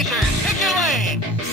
Station, pick your lane!